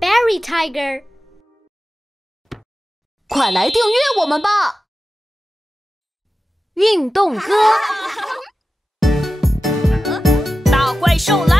Berry Tiger，快来订阅我们吧！运动哥，大怪兽来！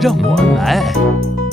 让我来。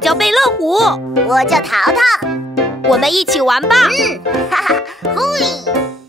叫贝乐虎，我叫淘淘，我们一起玩吧。嗯，哈哈，嘿。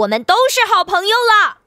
我们都是好朋友了。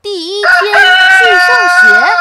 第一天去上学。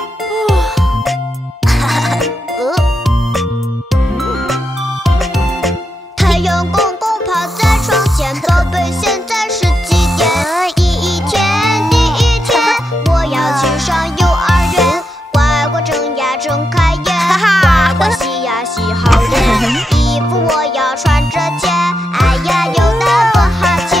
洗好脸衣服我要穿着件哎呀有那么好见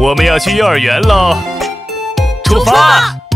我们要去幼儿园喽出发。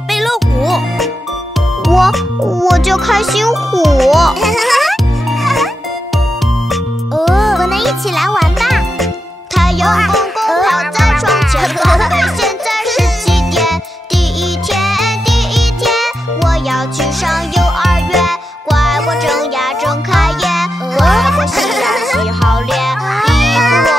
贝乐虎我我叫开心虎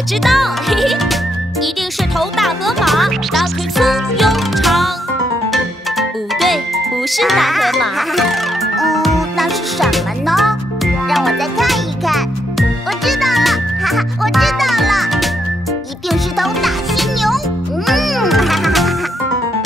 我知道嘿嘿。一定是头大河马大腿粗又长。不对不是大河马。哈哈哈嗯那是什么呢？让我再看一看。我知道了哈哈我知道了。一定是头大犀牛。嗯哈哈哈哈哈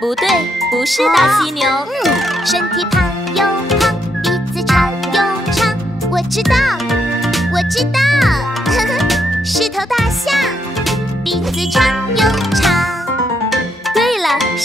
不对不是大犀牛。嗯。身体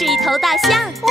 是一头大象。哇！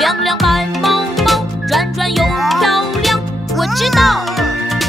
亮亮白猫猫，转转又漂亮。我知道。啊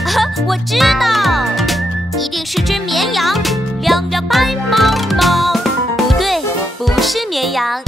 哈，我知道。一定是只绵羊。亮亮白猫猫。不对，不是绵羊。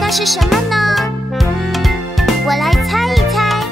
那是什么呢？嗯，我来猜一猜。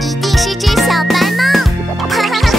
一定是只小白猫。哈哈哈哈。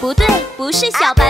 不对，不是小白。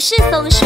是松鼠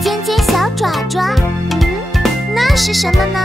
尖尖小爪爪嗯那是什么呢？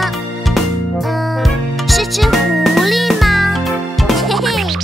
嗯是只狐狸吗？嘿嘿。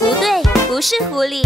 不对不是狐狸。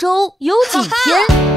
周有几天。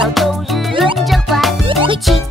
到周日轮着管，回去。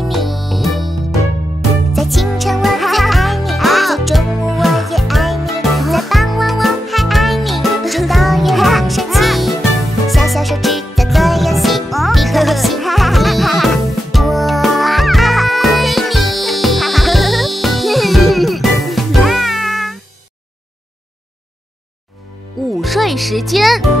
时间。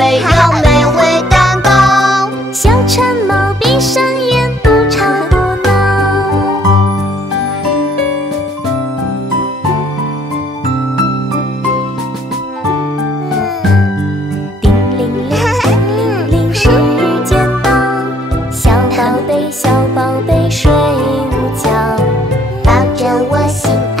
我心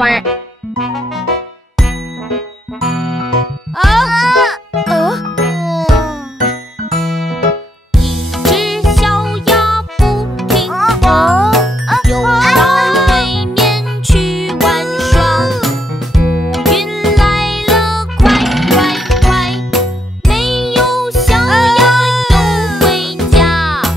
啊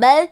们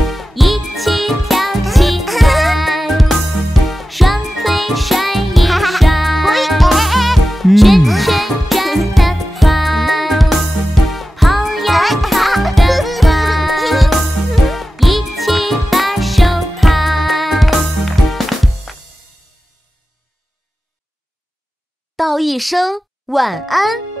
道一声晚安。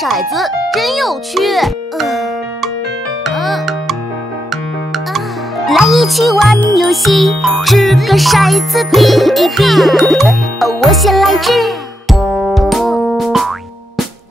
骰子真有趣。呃，呃，啊，来一起玩游戏，掷个骰子比一比。哦，我先来掷。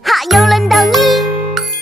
哈，又轮到你。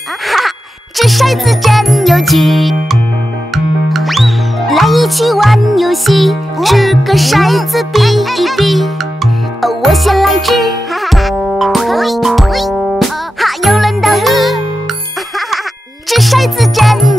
哈哈，掷骰子真有趣。来一起玩游戏，掷个骰子比一比。哦，我先来掷。哈哈，可以。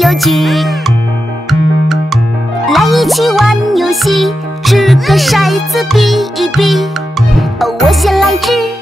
来一起玩游戏，掷个骰子比一比。哦，我先来掷。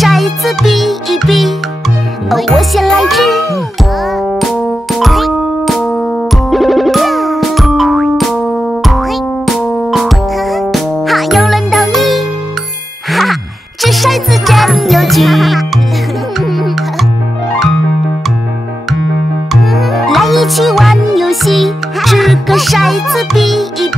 骰子比一比，哦，我先来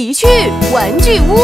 奇趣玩具屋。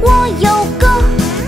我有个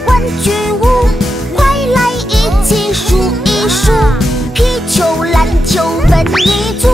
玩具屋快来一起数一数皮球篮球分一组。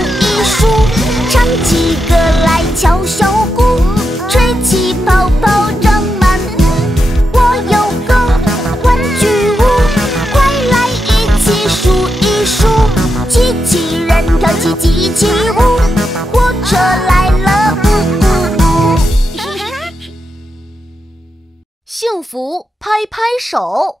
拍拍手。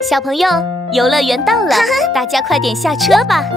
小朋友，游乐园到了，大家快点下车吧。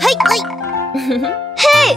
嘿，嘿，嘿，嘿，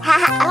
哈哈啊！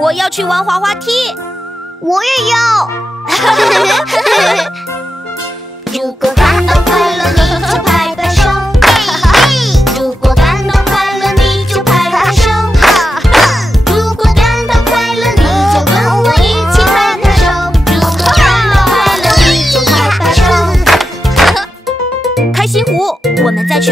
我要去玩滑滑梯，我也要。如果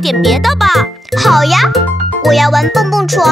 点别的吧。好呀我要玩蹦蹦床。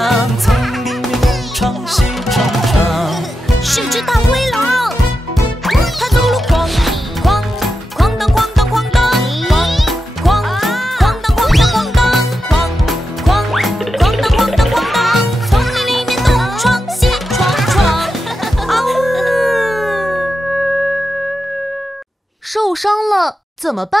怎么办？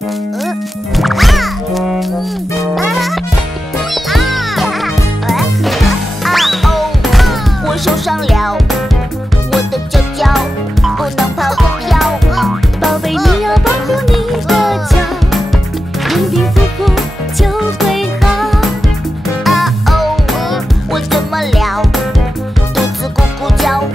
嗯啊嗯啊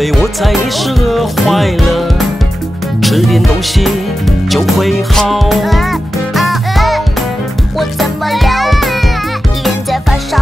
宝贝我猜你是饿坏了吃点东西就会好。啊哦我怎么了？脸在发烧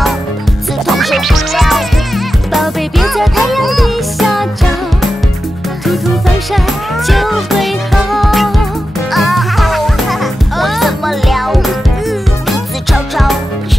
刺痛受不了宝贝别在太阳底下照涂涂防晒就会好。啊哦我怎么了？鼻子超超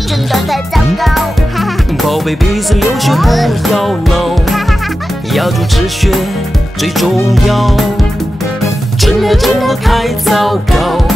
真的太糟糕。宝贝鼻子流血不要闹。压住止血最重要真的真的太糟糕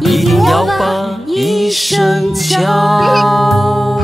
一定要把医生叫